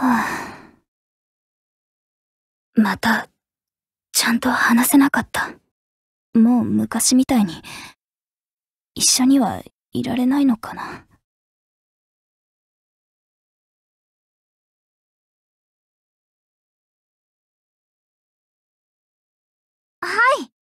はあ、また、ちゃんと話せなかった。もう昔みたいに、一緒にはいられないのかな。はい。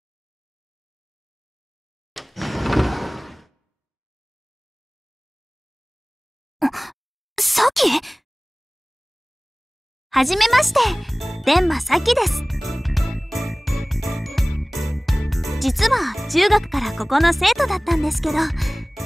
さき？はじめまして、電馬さきです。実は中学からここの生徒だったんですけど、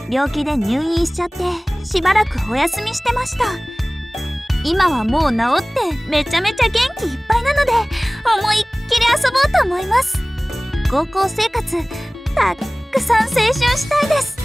病気で入院しちゃってしばらくお休みしてました。今はもう治ってめちゃめちゃ元気いっぱいなので、思いっきり遊ぼうと思います。高校生活、たっくさん青春したいです。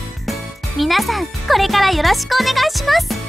皆さん、これからよろしくお願いします。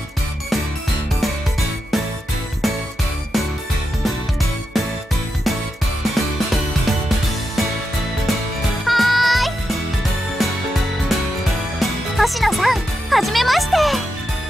星野さんはじめまして。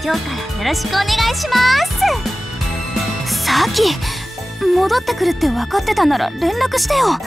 今日からよろしくお願いします。さき戻ってくるって分かってたなら連絡してよ。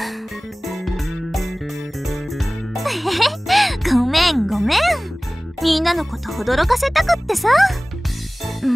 ごめんごめん。みんなのこと驚かせたくってさ。も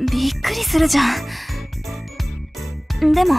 うびっくりするじゃん。でも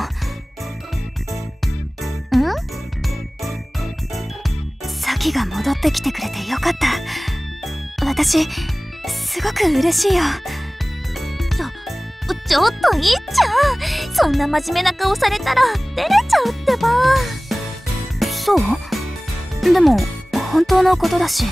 キが戻ってきてくれてよかった。私すごく嬉しいよ。ちょちょっといっちゃんそんな真面目な顔されたら照れちゃうってば。そう？でも本当のことだし。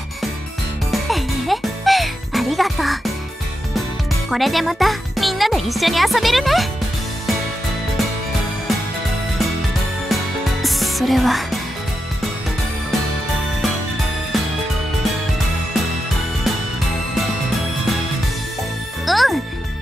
ええありがとう。これでまたみんなで一緒に遊べるね。それは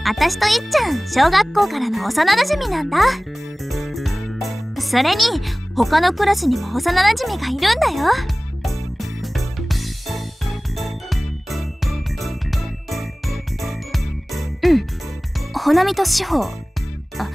私といっちゃん小学校からの幼なじみなんだ。それに他のクラスにも幼なじみがいるんだよ。うん。ほなみと志保。あ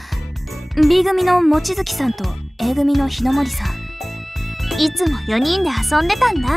B 組の望月さんと A 組の日の森さん。いつも4人で遊んでたんだ。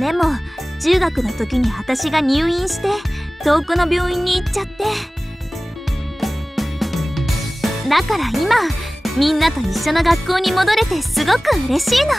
でも中学の時に私が入院して遠くの病院に行っちゃって。だから今みんなと一緒の学校に戻れてすごく嬉しいの。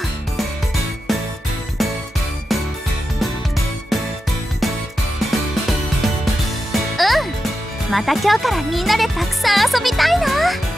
うん。また今日からみんなでたくさん遊びたいな。